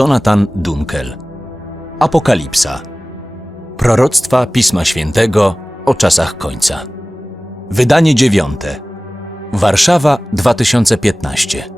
Jonathan Dunkel. Apokalipsa. Proroctwa Pisma Świętego o czasach końca. Wydanie dziewiąte. Warszawa 2015.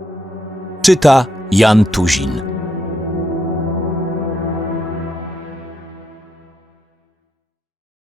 Czyta Jan Tuzin.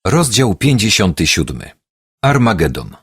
Rozdział 57. Armagedon.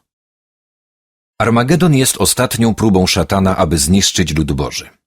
Armagedon jest ostatnią próbą szatana, aby zniszczyć lud Boży.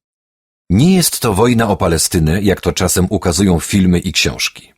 Nie jest to wojna o Palestynę, jak to czasem ukazują filmy i książki.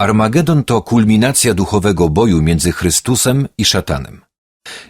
Armagedon to kulminacja duchowego boju między Chrystusem i szatanem.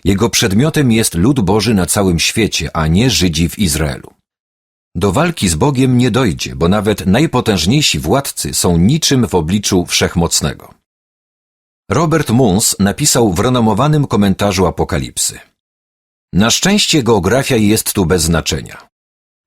Jego przedmiotem jest lud Boży na całym świecie, a nie Żydzi w Izraelu. Do walki z Bogiem nie dojdzie, bo nawet najpotężniejsi władcy są niczym w obliczu Wszechmocnego. Robert Muns napisał w renomowanym komentarzu Apokalipsy. Na szczęście geografia jest tu bez znaczenia.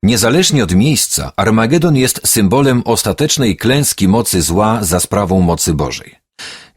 Niezależnie od miejsca, Armagedon jest symbolem ostatecznej klęski mocy zła za sprawą mocy Bożej.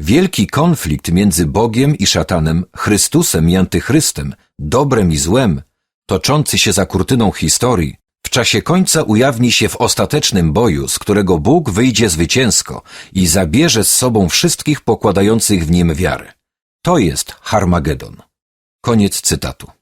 Wielki konflikt między Bogiem i szatanem, Chrystusem i antychrystem, dobrem i złem, toczący się za kurtyną historii, w czasie końca ujawni się w ostatecznym boju, z którego Bóg wyjdzie zwycięsko i zabierze z sobą wszystkich pokładających w nim wiarę. To jest Harmagedon. Koniec cytatu.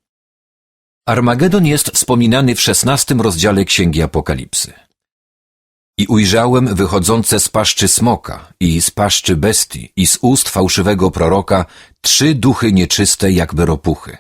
Armagedon jest wspominany w szesnastym rozdziale Księgi Apokalipsy. I ujrzałem wychodzące z paszczy smoka i z paszczy bestii i z ust fałszywego proroka trzy duchy nieczyste jakby ropuchy.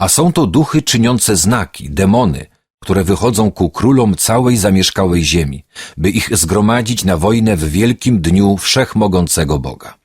A są to duchy czyniące znaki, demony, które wychodzą ku królom całej zamieszkałej ziemi, by ich zgromadzić na wojnę w wielkim dniu wszechmogącego Boga.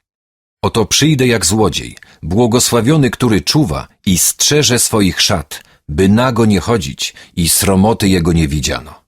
Oto przyjdę jak złodziej, błogosławiony, który czuwa i strzeże swoich szat, by nago nie chodzić i sromoty jego nie widziano.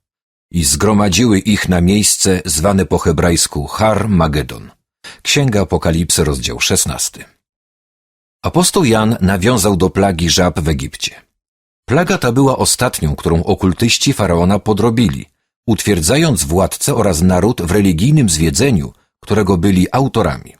I zgromadziły ich na miejsce zwane po hebrajsku Har Magedon. Księga Apokalipsy, rozdział 16. Apostoł Jan nawiązał do plagi żab w Egipcie. Plaga ta była ostatnią, którą okultyści faraona podrobili, utwierdzając władcę oraz naród w religijnym zwiedzeniu, którego byli autorami.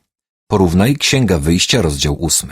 Porównaj Księga Wyjścia, rozdział 8.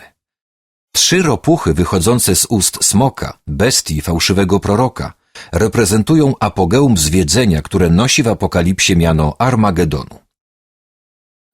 Trzy ropuchy wychodzące z ust smoka, bestii fałszywego proroka, reprezentują apogeum zwiedzenia, które nosi w Apokalipsie miano Armagedonu.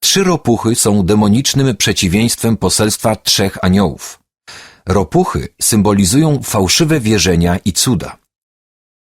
Trzy ropuchy są demonicznym przeciwieństwem poselstwa trzech aniołów. Ropuchy symbolizują fałszywe wierzenia i cuda.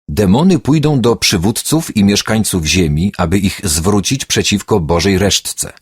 Demony pójdą do przywódców i mieszkańców ziemi, aby ich zwrócić przeciwko Bożej resztce.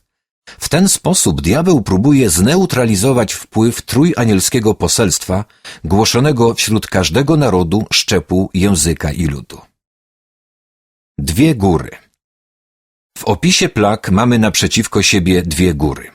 W ten sposób diabeł próbuje zneutralizować wpływ trójanielskiego poselstwa głoszonego wśród każdego narodu, szczepu, języka i ludu. Dwie góry W opisie plag mamy naprzeciwko siebie dwie góry.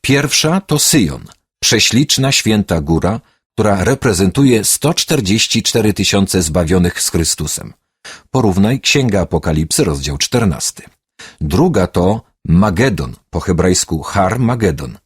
Pierwsza to Syjon, prześliczna święta góra, która reprezentuje 144 tysiące zbawionych z Chrystusem. Porównaj Księga Apokalipsy, rozdział 14. Druga to Magedon, po hebrajsku Har Magedon,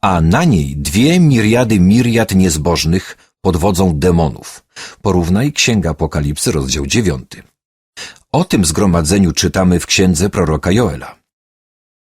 a na niej dwie miriady miriad niezbożnych pod wodzą demonów. Porównaj Księga Apokalipsy, rozdział 9. O tym zgromadzeniu czytamy w księdze proroka Joela.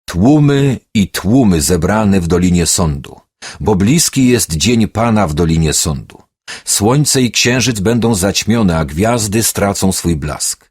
Tłumy i tłumy zebrane w Dolinie Sądu, bo bliski jest dzień Pana w Dolinie Sądu. Słońce i księżyc będą zaćmione, a gwiazdy stracą swój blask.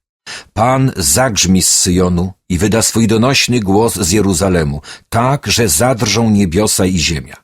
Pan zagrzmi z Syjonu i wyda swój donośny głos z Jeruzalemu, tak, że zadrżą niebiosa i ziemia.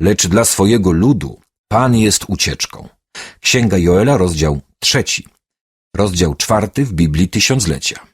Lecz dla swojego ludu Pan jest ucieczką. Księga Joela, rozdział trzeci. Rozdział czwarty w Biblii Tysiąclecia.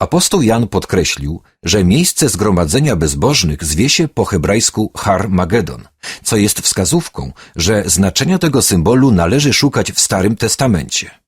Apostoł Jan podkreślił, że miejsce zgromadzenia bezbożnych zwie się po hebrajsku Har Magedon, co jest wskazówką, że znaczenia tego symbolu należy szukać w Starym Testamencie.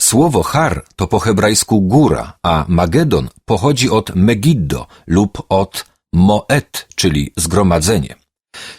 Słowo Har to po hebrajsku góra, a Magedon pochodzi od Megiddo lub od Moed, czyli zgromadzenie.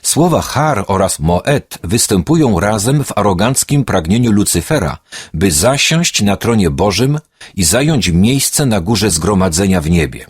Słowa Har oraz Moed występują razem w aroganckim pragnieniu Lucyfera, by zasiąść na tronie Bożym i zająć miejsce na górze zgromadzenia w niebie.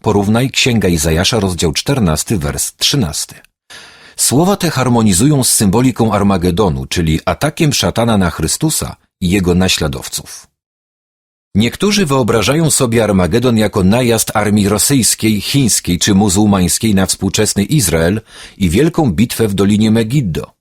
Porównaj Księga Izajasza, rozdział 14, wers 13. Słowa te harmonizują z symboliką Armagedonu, czyli atakiem szatana na Chrystusa i jego naśladowców. Niektórzy wyobrażają sobie Armagedon jako najazd armii rosyjskiej, chińskiej czy muzułmańskiej na współczesny Izrael i wielką bitwę w Dolinie Megiddo,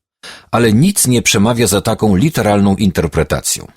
ale nic nie przemawia za taką literalną interpretacją.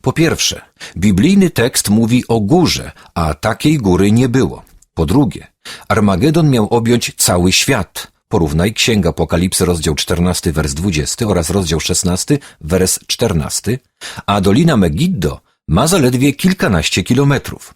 Po pierwsze, biblijny tekst mówi o górze, a takiej góry nie było. Po drugie, Armagedon miał objąć cały świat. Porównaj Księga Apokalipsy, rozdział 14, wers 20 oraz rozdział 16, wers 14, a Dolina Megiddo ma zaledwie kilkanaście kilometrów.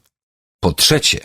Po trzecie,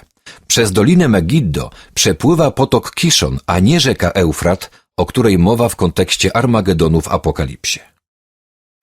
przez Dolinę Megiddo przepływa potok Kiszon, a nie rzeka Eufrat, o której mowa w kontekście Armagedonu w Apokalipsie.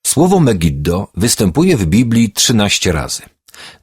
Słowo Megiddo występuje w Biblii 13 razy.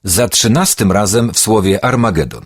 Za trzynastym razem w słowie Armagedon.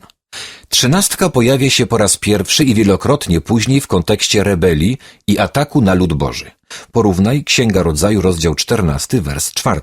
Trzynastka pojawia się po raz pierwszy i wielokrotnie później w kontekście rebelii i ataku na lud Boży. Porównaj Księga Rodzaju, rozdział 14, wers 4.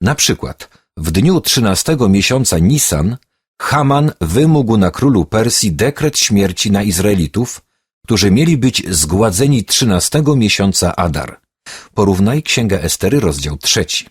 Na przykład, w dniu trzynastego miesiąca Nisan Haman wymógł na królu Persji dekret śmierci na Izraelitów, którzy mieli być zgładzeni trzynastego miesiąca Adar. Porównaj Księga Estery, rozdział trzeci.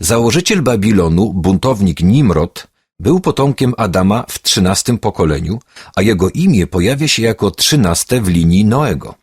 Założyciel Babilonu, buntownik Nimrod, był potomkiem Adama w trzynastym pokoleniu, a jego imię pojawia się jako trzynaste w linii Noego.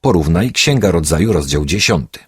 Porównaj Księga Rodzaju, rozdział dziesiąty.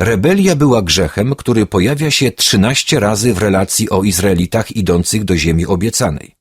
Rebelia była grzechem, który pojawia się trzynaście razy w relacji o Izraelitach idących do ziemi obiecanej.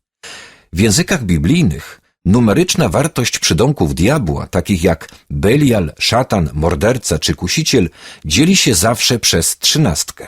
W językach biblijnych numeryczna wartość przydomków diabła, takich jak Belial, szatan, morderca czy kusiciel, dzieli się zawsze przez trzynastkę.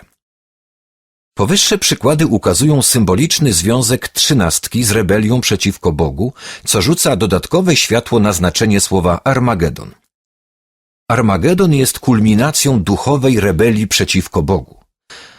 Powyższe przykłady ukazują symboliczny związek trzynastki z rebelią przeciwko Bogu, co rzuca dodatkowe światło na znaczenie słowa Armagedon. Armagedon jest kulminacją duchowej rebelii przeciwko Bogu.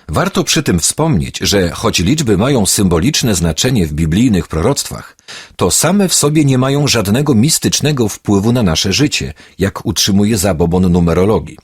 Warto przy tym wspomnieć, że choć liczby mają symboliczne znaczenie w biblijnych proroctwach, to same w sobie nie mają żadnego mistycznego wpływu na nasze życie, jak utrzymuje zabobon numerologii.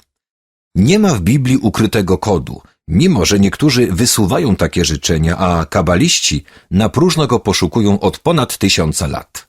Nie ma w Biblii ukrytego kodu, mimo że niektórzy wysuwają takie życzenia, a kabaliści na próżno go poszukują od ponad tysiąca lat.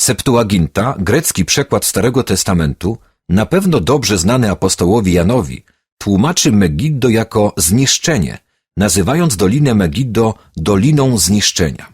Septuaginta, grecki przekład Starego Testamentu, na pewno dobrze znany apostołowi Janowi, tłumaczy Megiddo jako zniszczenie, nazywając Dolinę Megiddo Doliną Zniszczenia.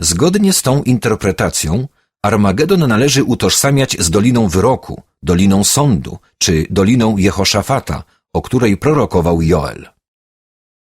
Zgodnie z tą interpretacją, Armagedon należy utożsamiać z Doliną Wyroku, Doliną Sądu czy Doliną Jehoszafata, o której prorokował Joel.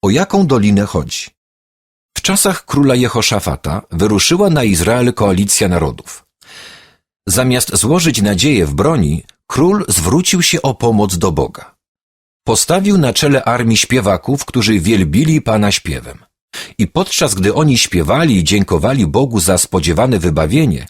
O jaką dolinę chodzi? W czasach króla Jehoszafata wyruszyła na Izrael koalicja narodów. Zamiast złożyć nadzieję w broni, król zwrócił się o pomoc do Boga. Postawił na czele armii śpiewaków, którzy wielbili Pana śpiewem. I podczas gdy oni śpiewali i dziękowali Bogu za spodziewane wybawienie,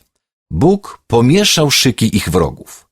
Bóg pomieszał szyki ich wrogów.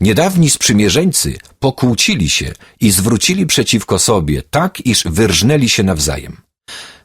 Niedawni sprzymierzeńcy pokłócili się i zwrócili przeciwko sobie tak, iż wyrżnęli się nawzajem.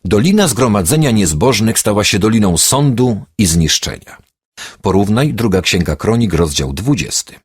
Dolina Zgromadzenia Niezbożnych stała się doliną sądu i zniszczenia. Porównaj druga Księga Kronik, rozdział 20.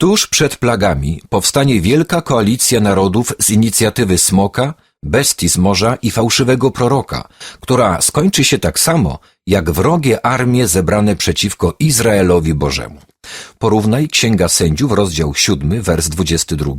Tuż przed plagami powstanie wielka koalicja narodów z inicjatywy smoka, bestii z morza i fałszywego proroka, która skończy się tak samo, jak wrogie armie zebrane przeciwko Izraelowi Bożemu. Porównaj Księga Sędziów, rozdział 7, wers 22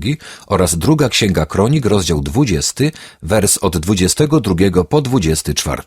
oraz druga Księga Kronik, rozdział 20, wers od 22 po 24.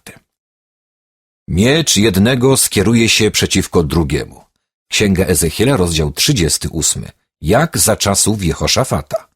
Miecz jednego skieruje się przeciwko drugiemu. Księga Ezechiela, rozdział 38, jak za czasów Jehoszafata.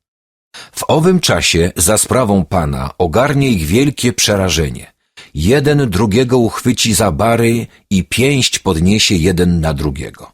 W owym czasie za sprawą Pana ogarnie ich wielkie przerażenie. Jeden drugiego uchwyci za bary i pięść podniesie jeden na drugiego.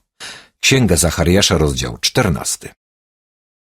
Księga Zachariasza, rozdział 14.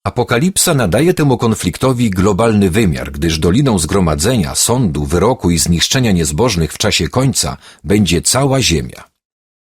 Apokalipsa nadaje temu konfliktowi globalny wymiar, gdyż doliną zgromadzenia, sądu, wyroku i zniszczenia niezbożnych w czasie końca będzie cała ziemia.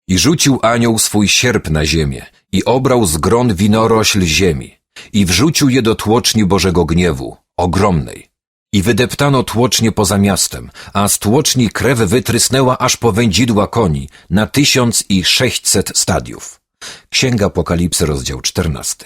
I rzucił anioł swój sierp na ziemię i obrał z gron winorośl ziemi i wrzucił je do tłoczni Bożego gniewu, ogromnej. I wydeptano tłocznie poza miastem, a z tłoczni krew wytrysnęła aż po wędzidła koni na tysiąc i sześćset stadiów. Księga Apokalipsy, rozdział 14.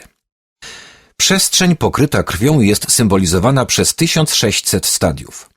Przestrzeń pokryta krwią jest symbolizowana przez 1600 stadiów.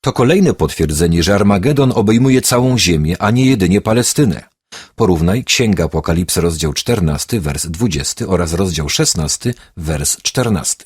To kolejne potwierdzenie, że Armagedon obejmuje całą ziemię, a nie jedynie Palestynę. Porównaj Księga Apokalipsy, rozdział 14, wers 20 oraz rozdział 16, wers 14.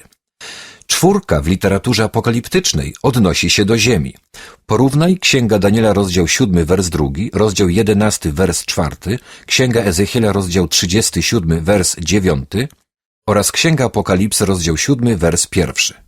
Czwórka w literaturze apokaliptycznej odnosi się do ziemi. Porównaj Księga Daniela, rozdział 7, wers 2, rozdział 11, wers 4, Księga Ezechiela, rozdział 37, wers 9 oraz Księga Apokalipsy, rozdział 7, wers 1.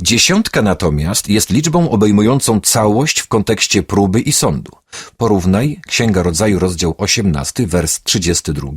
Dziesiątka natomiast jest liczbą obejmującą całość w kontekście próby i sądu. Porównaj Księga Rodzaju, rozdział 18, wers 32,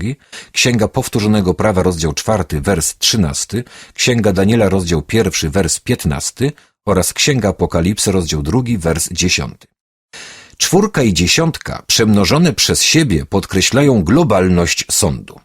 Księga Powtórzonego Prawa, rozdział 4, wers 13, Księga Daniela, rozdział 1, wers 15 oraz Księga Apokalipsy, rozdział 2, wers 10. Czwórka i dziesiątka przemnożone przez siebie podkreślają globalność sądu.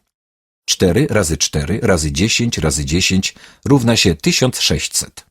4 razy 4 razy 10 razy 10 równa się 1600.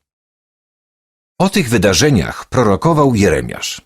O tych wydarzeniach prorokował Jeremiasz.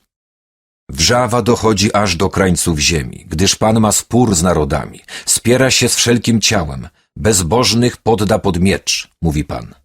Wrzawa dochodzi aż do krańców ziemi, gdyż Pan ma spór z narodami, spiera się z wszelkim ciałem, bezbożnych podda pod miecz, mówi Pan.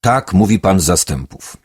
Tak mówi Pan zastępów.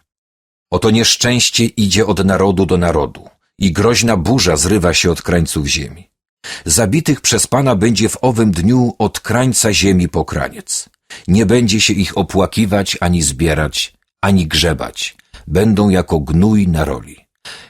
Oto nieszczęście idzie od narodu do narodu i groźna burza zrywa się od krańców ziemi. Zabitych przez Pana będzie w owym dniu od krańca ziemi po kraniec. Nie będzie się ich opłakiwać ani zbierać, ani grzebać. Będą jako gnój na roli.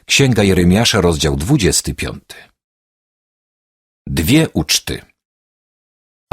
Księga Jeremiasza, rozdział 25. Dwie uczty.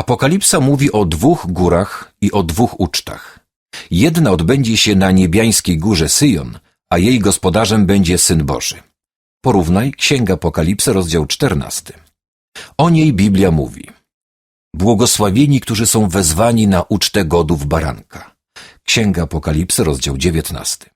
Apokalipsa mówi o dwóch górach i o dwóch ucztach. Jedna odbędzie się na niebiańskiej górze Syjon, a jej gospodarzem będzie Syn Boży. Porównaj Księga Apokalipsy, rozdział 14. O niej Biblia mówi. Błogosławieni, którzy są wezwani na ucztę godów baranka. Księga Apokalipsy, rozdział 19.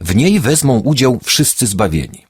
W niej wezmą udział wszyscy zbawieni.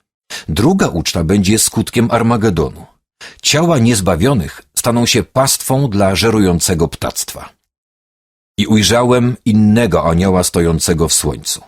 Druga uczta będzie skutkiem Armagedonu. Ciała niezbawionych staną się pastwą dla żerującego ptactwa. I ujrzałem innego anioła stojącego w słońcu.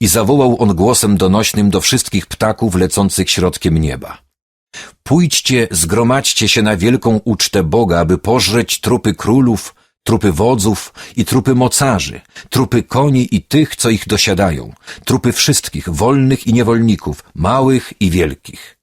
I zawołał on głosem donośnym do wszystkich ptaków lecących środkiem nieba. Pójdźcie, zgromadźcie się na wielką ucztę Boga, aby pożreć trupy królów, trupy wodzów i trupy mocarzy, trupy koni i tych, co ich dosiadają, trupy wszystkich, wolnych i niewolników, małych i wielkich.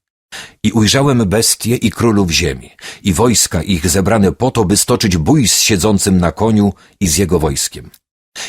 I ujrzałem bestie i królów ziemi, i wojska ich zebrane po to, by stoczyć bój z siedzącym na koniu i z jego wojskiem.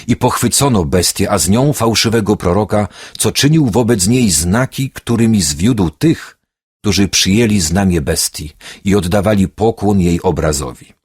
I pochwycono bestię, a z nią fałszywego proroka, co czynił wobec niej znaki, którymi zwiódł tych, którzy przyjęli znamie bestii i oddawali pokłon jej obrazowi.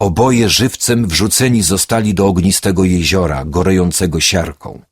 Oboje żywcem wrzuceni zostali do ognistego jeziora, gorejącego siarką,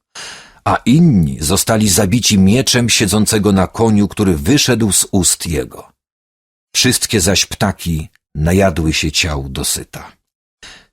a inni zostali zabici mieczem siedzącego na koniu, który wyszedł z ust jego. Wszystkie zaś ptaki najadły się ciał dosyta.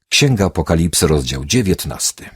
Księga Apokalipsy, rozdział 19.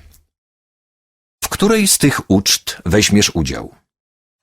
W której z tych uczt weźmiesz udział?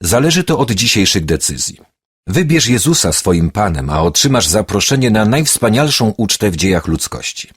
Zależy to od dzisiejszych decyzji. Wybierz Jezusa swoim Panem, a otrzymasz zaproszenie na najwspanialszą ucztę w dziejach ludzkości.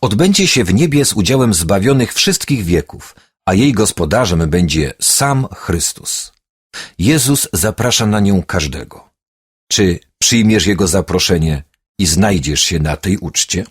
Odbędzie się w niebie z udziałem zbawionych wszystkich wieków, a jej gospodarzem będzie sam Chrystus. Jezus zaprasza na nią każdego. Czy przyjmiesz Jego zaproszenie i znajdziesz się na tej uczcie?